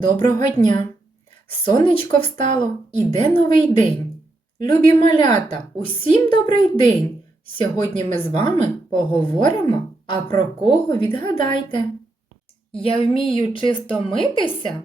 Доброго дня! Сонечко встало, іде новий день. Любі малята, усім добрий день! Сьогодні ми з вами поговоримо, а про кого відгадайте. Я вмію чисто митися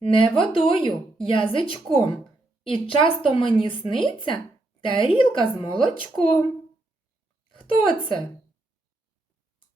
не водою, язичком, і часто мені сниться тарілка з молочком. Хто це?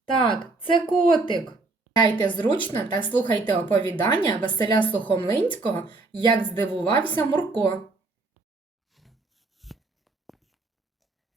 Так, це котик. Сядьте зручно та слухайте оповідання Василя Сухомлинського Як здивувався Мурко.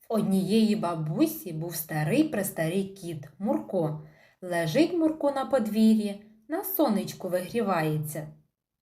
В однієї бабусі був старий престарий кіт Мурко. Лежить Мурко на подвір'ї, на сонечку вигрівається.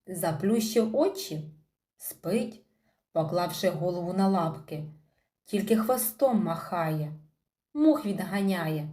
Заплющив очі, спить, поклавши голову на лапки, тільки хвостом махає, мух відганяє.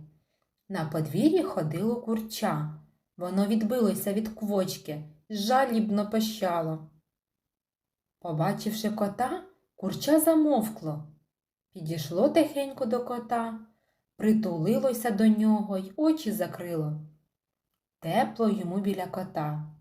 На подвір'ї ходило курча. Воно відбилося від квочки, жалібно пищало. Побачивши кота, курча замовкло. Підійшло тихенько до кота, притулилося до нього й очі закрило. Тепло йому біля кота.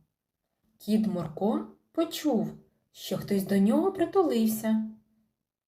Кіт Мурко почув, що хтось до нього притулився.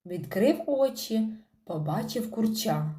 Відкрив очі, побачив курча.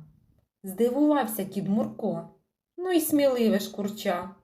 Здивувався кіт Мурко. Ну й сміливе ж курча.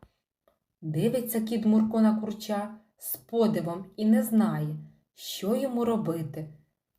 Дивиться кіт Мурко на курча з подивом і не знає, що йому робити,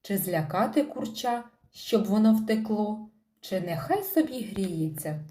чи злякати курча, щоб воно втекло, чи нехай собі гріється.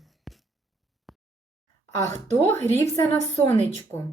А хто грівся на сонечку?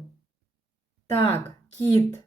Так, кіт.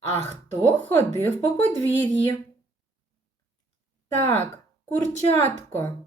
А хто ходив по подвір'ї? Так, курчатко.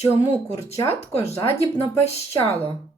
Чому курчатко жадібно пищало?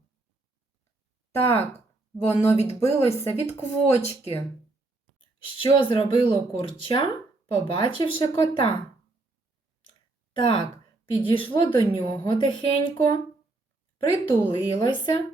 Так, воно відбилося від квочки. Що зробило курча, побачивши кота? Так, підійшло до нього тихенько, притулилося,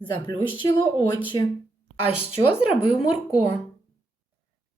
заплющило очі. А що зробив Мурко?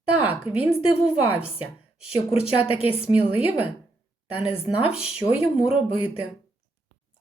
Так, він здивувався, що курча таке сміливе та не знав, що йому робити.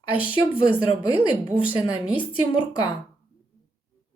А що б ви зробили, бувши на місці Мурка?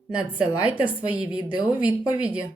Надсилайте свої відео відповіді.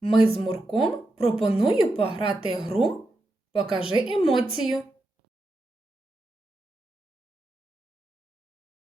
Ми з Мурком пропоную пограти гру Покажи емоцію.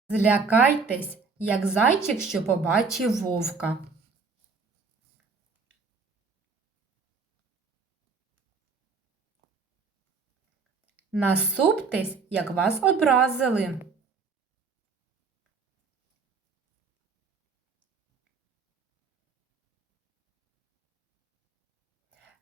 Злякайтесь, як зайчик, що побачив вовка. Насуптесь, як вас образили.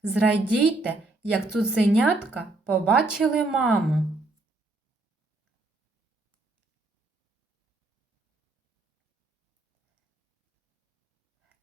Зрадійте, як цуценятка побачили маму.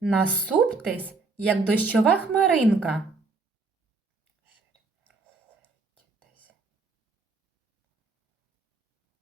Насуптесь, як дощова хмаринка.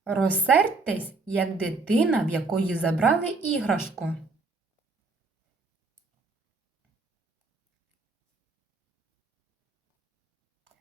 Розсердьтесь, як дитина, в якої забрали іграшку.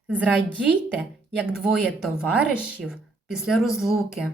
Зрадійте, як двоє товаришів після розлуки.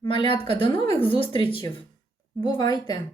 Малятка, до нових зустрічів. Бувайте!